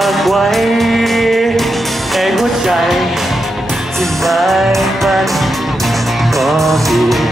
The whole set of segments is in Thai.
ากไว้ในหัวใจที่หมามันก็เพียง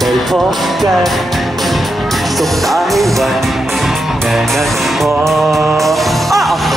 ได้พบกันสบตาให้วันแค่นั้นพอ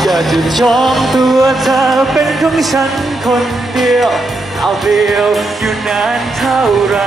อยากจะจองตัวเธอเป็นของฉันคนเดียว เอาเดียวอยู่นานเท่าไร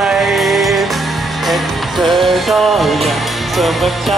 เห็นเธอก็อยากสมัคใจ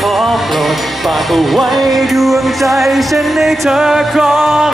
ขอโปรดฝากเอาไว้ดู ใจฉันให้เธอครอง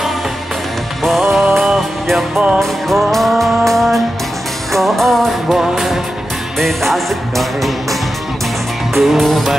มองอย่ามองคอนขออ้อนวอนเมตตาสักหน่อยรู้ไหม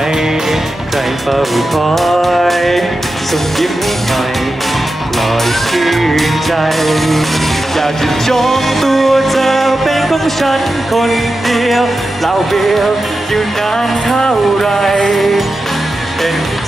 ใครเฝ้าคอยส่งยิ้มให้หน่อยลอยชื่นใจ อยากจะจองตัวเธอเป็นของฉันคนเดียวเล่าเบียวอยู่นานเท่าไร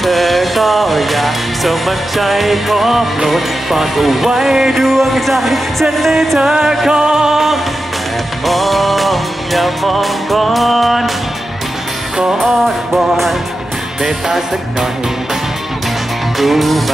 เธอก็อยากสมัครใจขอโปรดฝากเอาไว้ดวงใจฉันให้เธอครองแอบมองอย่ามองก่อนขออ้อนวอนเมตตาสักหน่อย รู้ไหม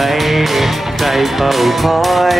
ใครเฝ้าคอย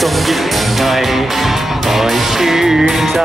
ส่งยิ้มหน่อยคอยชื่นใจ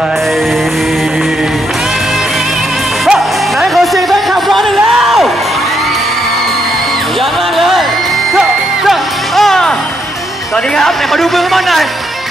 วัสดีครับไหนขอดูมือมันหน่อย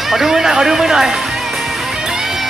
ขอดูมือหน่อยขอดูมือหน่อย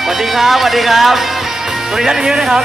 สวัสดีครับสวัสดีครับสวัสดีท่านนี้ด้วยนะครับ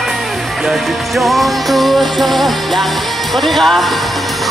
อยากจะจองตัวเธออยังสวัสดีครับ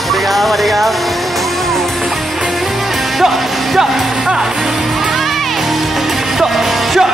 สวัสดีครับสวัสดีครับก็ก็อ่าก็ก็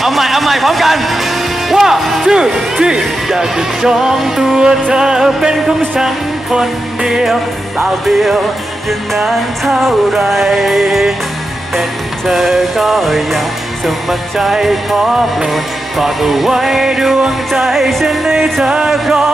เอาใหม่เอาใหม่พร้อมกันว่าชื่อที่อยากจะจองตัวเธอเป็นของฉันคนเดียวเปล่าเปลี่ยว อยู่นานเท่าไรเห็นเธอก็อยากสมัครใจขอโปรดฝากเอาไว้ดวงใจฉันให้เธอครอ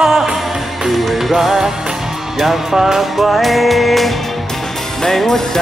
ด้วยรักอยากฝากไว้ ในหัวใจ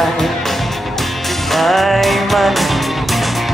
ไม่มัน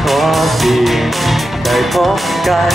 ขอเพียงได้พบกัน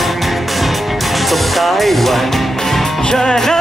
สบตาให้วันแค่นั้น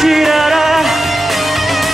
ชีดาดา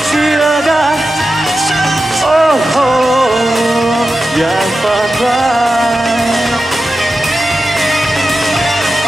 ชีดาดาโอ้โหอยากฝากไว้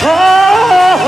โอ้โห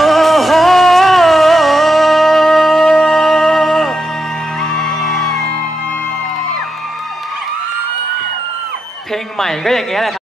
เพลงใหม่ก็อย่างเงี้ยแหละครับ